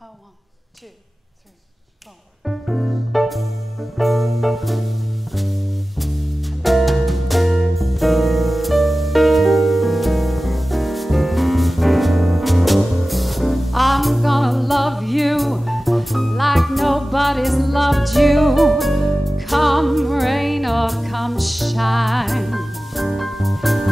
Oh, one, two,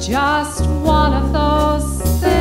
just one of those things.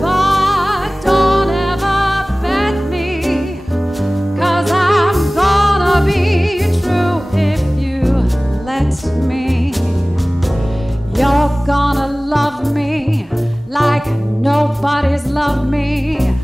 But don't ever bet me, cause I'm gonna be true if you let me. You're gonna love me like nobody's loved me.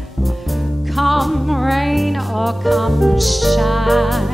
Come rain or come shine.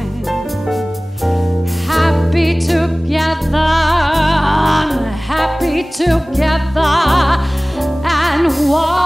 Together, and won't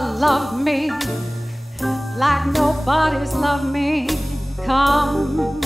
love me like nobody's loved me. Come